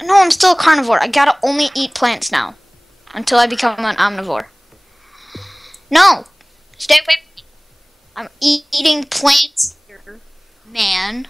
Um, no, I'm still a carnivore. I gotta only eat plants now. Until I become an omnivore. No! Stay away from me. I'm e- eating plants here, man.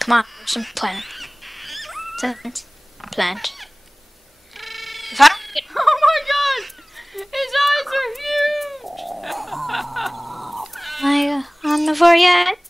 Come on, some plant. Plant. Plant. If I don't get Oh my god! His eyes are huge! my omnivore yet?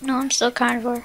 No, I'm still carnivore.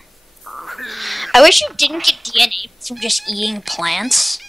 I wish you didn't get DNA from just eating plants.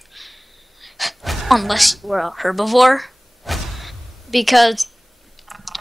Unless you were a herbivore. Because,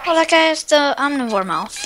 well, that guy has the omnivore mouth.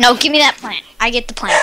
No, give me that plant. I get the plant.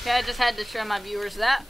Okay, I just had to show my viewers that.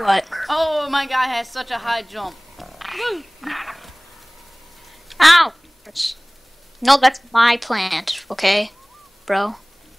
What? Oh, my guy has such a high jump. Woo! Ow! No, that's my plant, okay? Bro.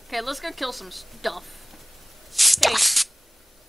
Okay, let's go kill some stuff. Stuff.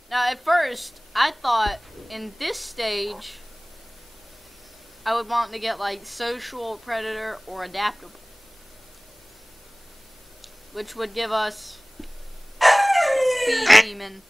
Now, at first, I thought in this stage, I would want to get like social, predator, or adaptable, which would give us speed demon,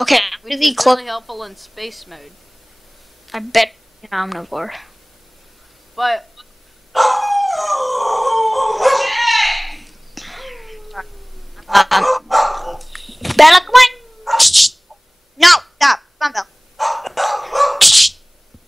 Okay, which really is really helpful in space mode. I bet an omnivore. But Um, Bella, come on! No, stop. Come on, Bella.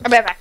I'll be right back.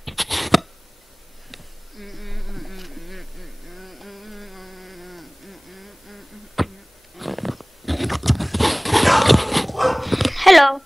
Hello.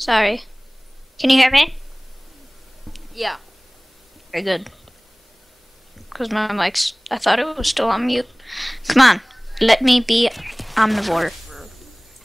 Sorry. Can you hear me? yeah, Very good. Because my mic's, I thought it was still on mute. Come on, let me be omnivore.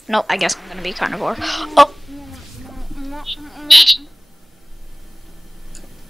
No, I guess I'm gonna be carnivore. Oh!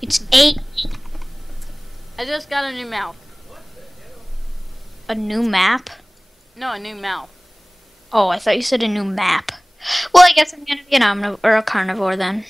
It's eight. I just got a new mouth. A new map? No, a new mouth. Oh, I thought you said a new map. Well, I guess I'm gonna be an omnivore or a carnivore then.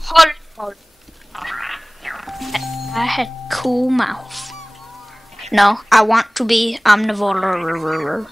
Hold hold. I had cool mouth. No, I want to be omnivore.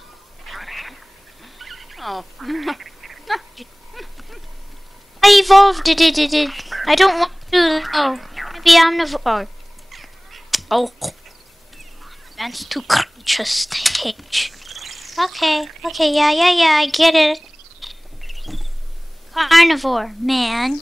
Oh, I evolved it, it, it, it. I don't want to oh, be omnivore. Oh. That's too creature stage. Okay, okay, yeah, yeah, yeah, I get it. Carnivore, man.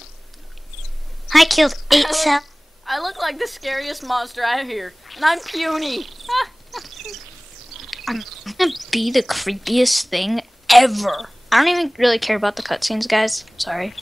I killed eight cells. I look like the scariest monster out here, and I'm puny. I'm gonna be the creepiest thing ever. I don't even really care about the cutscenes, guys. Sorry.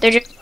They're just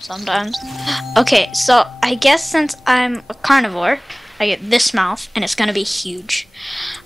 sometimes. Okay, so I guess since I'm a carnivore, I get this mouth, and it's gonna be huge.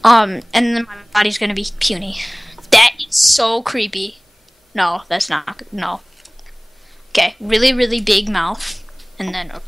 Um, and then my body's gonna be puny. That is so creepy. No, that's not. No. Okay, really, really big mouth, and then a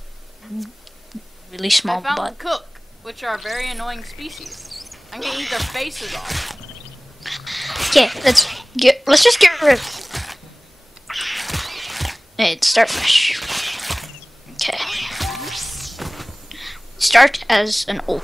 really small I found butt. cook, which are very annoying species. I'm gonna eat their faces off. Okay, let's get. Let's just get rid. Of it. Hey, start fresh. Start as an old.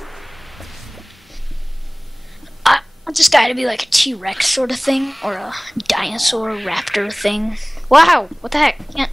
I want this guy to be like a T Rex sort of thing, or a dinosaur raptor thing. Wow, what the heck? Can't.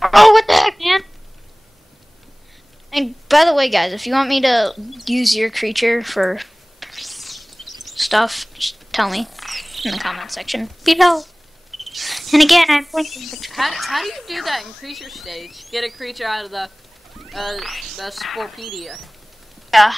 Oh, what the heck, man? And by the way, guys, if you want me to use your creature for stuff, just tell me in the comment section below. And again, I'm blinking How, how do you do that in creature stage? Get a creature out of the uh, the Sporepedia. Yeah.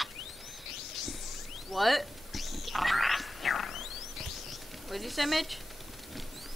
What? What'd you say, Mitch?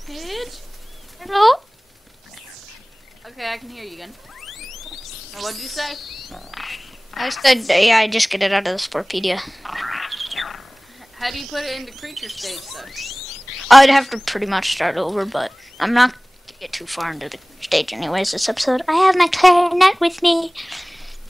Mitch? Hello? Okay, I can hear you again. Now, what'd you say? I said, yeah, I just get it out of the Sporepedia. How do you put it into creature stage, though? I'd have to pretty much start over, but I'm not get too far into the stage anyways this episode. I have my clarinet with me.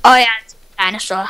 Oh yeah, it's a dinosaur.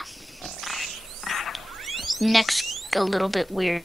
Next, a little bit weird.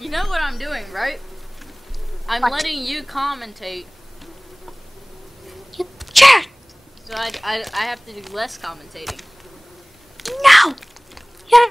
You know what I'm doing, right? I'm What? letting you commentate, You jerk! so I, I, I have to do less commentating. No! Yeah,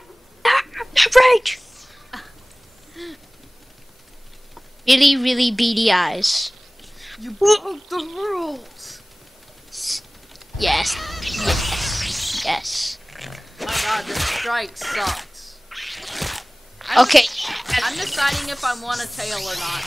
rage! Really, really beady eyes. You broke the rules. Yes, yes, yes. My god, this strike sucks. I'm Okay, I'm deciding if I want a tail or not.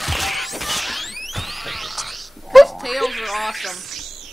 Tails are awesome.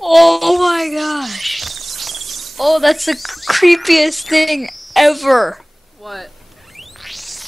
Oh my gosh. Oh, that's the creepiest thing ever. What?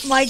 My.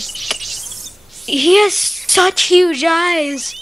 He has such huge eyes.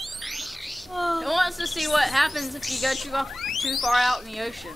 Who wants to see what happens if you go too, off, too far out in the ocean?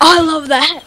Oh, I love that.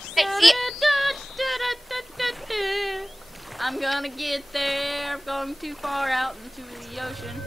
I'm gonna get there. I'm going too far out into the ocean.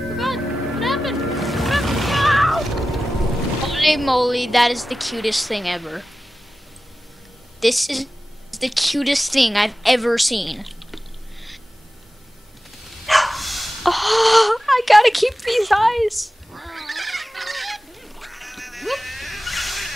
Oh god, what happened? What happened? Holy moly, that is the cutest thing ever. This is the cutest thing I've ever seen. Oh, I gotta keep these eyes.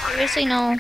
Seriously, no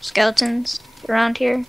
skeletons around here.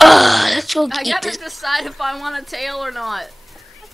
Ugh, let's go I gotta this. decide if I want a tail or not.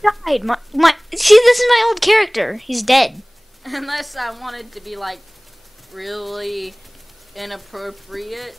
Died. My, my, see, this is my old character. He's dead. Unless I wanted to be like really inappropriate.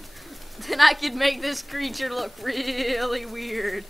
then I could make this creature look really weird.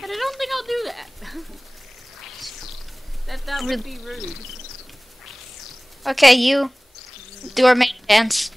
But I don't think I'll do that. that that would be rude. Okay, you do our main dance.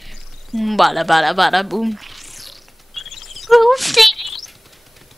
Bada bada bada boom.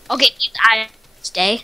Okay, I stay.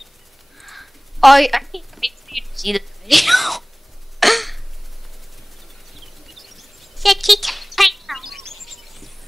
Oh, I I can't wait for you to see this video.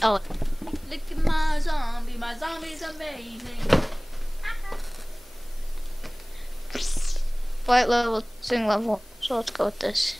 oh, Look at my zombie, my zombie's amazing. Flight level, swing level. So let's go with this.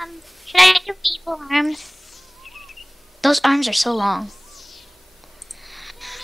Um, should I do people arms? Those arms are so long.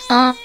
Um,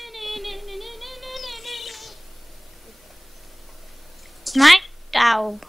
my dog.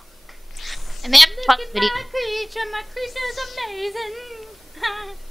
And then Look fuck at video. my creature, my creature's amazing.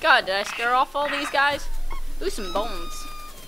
God, did I scare off all these guys? Ooh, some bones.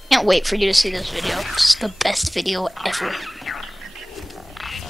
Can't wait for you to see this video. It's the best video ever.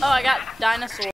Oh, I got dinosaur.